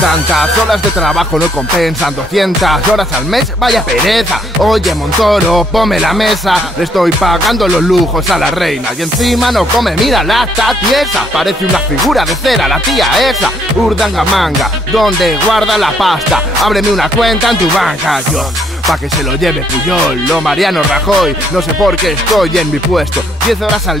Tantas horas de trabajo no compensan 200 horas al mes, vaya pereza. Oye Montoro, ponme la mesa. Le estoy pagando los lujos a la reina Y encima no come, mira la está tiesa. Parece una figura de cera la tía esa. Urdanga manga, donde guarda la pasta Ábreme una cuenta en tu banca Yo pa' que se lo lleve Puyol o Mariano Rajoy. No sé por qué estoy en mi puesto, 10 horas al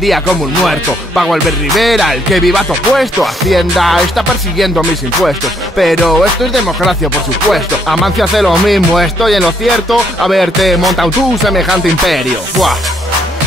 día como un muerto. Pago Albert Rivera, el que viva todo puesto. Hacienda está persiguiendo mis impuestos, pero esto es democracia, por supuesto. Amancia hace lo mismo, estoy en lo cierto. A verte, monta tu semejante imperio.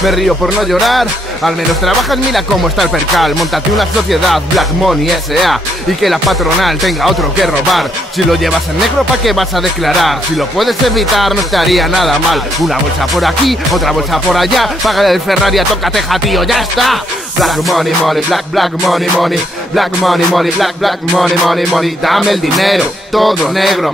Me río por no llorar, al menos trabajas, mira cómo está el percal. Montate una sociedad, Black Money S.A. Y que la patronal tenga otro que robar. Si lo llevas en negro, ¿pa' qué vas a declarar? Si lo puedes evitar, no estaría nada mal. Una bolsa por aquí, otra bolsa por allá. Paga el Ferrari a toca teja, tío, ya está. Black money, money, black, black money, money. Black money, money, black, black money, money, money. Dame el dinero, todo negro,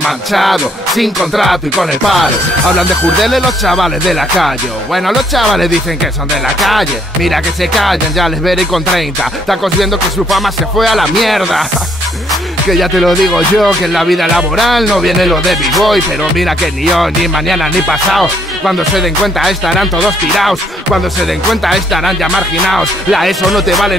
manchado, sin contrato y con el paro. Hablan de jurdeles los chavales de la calle. Bueno, los chavales dicen que son de la calle. Mira que se callen, ya les veré con 30. Tacos viendo que su fama se fue a la mierda. Que ya te lo digo yo, que en la vida laboral no viene lo de B-Boy Pero mira que ni hoy, ni mañana, ni pasado. Cuando se den cuenta estarán todos tirados Cuando se den cuenta estarán ya marginados La ESO no te vale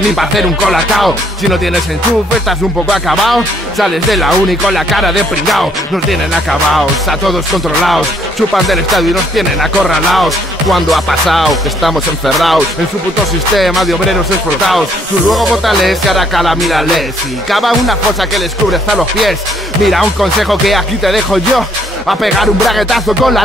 ni para hacer un colacao Si no tienes enchufe estás un poco acabado Sales de la uni con la cara de pringao. Nos tienen acabados, a todos controlados Chupan del estadio y nos tienen acorralados Cuando ha pasado estamos encerrados En su puto sistema de obreros explotados Tú luego botales y ahora cala mírales Y cava una fosa que les cubre hasta los pies. Mira un consejo que aquí te dejo yo. A pegar un braguetazo con la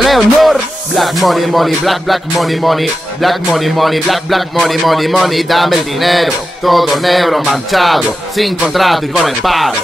Leonor. Black money, money, black, black money, money. Black money, money, black, black money, money, money. Dame el dinero, todo negro, manchado Sin contrato y con el paro.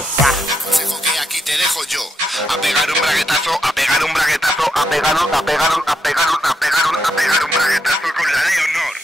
Consejo que aquí te dejo yo. A pegar un braguetazo, a pegar un braguetazo A pegar un, a pegar un, a pegar un, a pegar un, a pegar un braguetazo con la Leonor.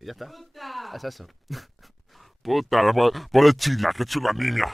Y ya está, es eso Puta, por, el chila, que he hecho una niña.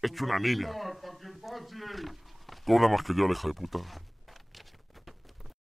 He hecho una niña. Cobra más que yo, la hija de puta.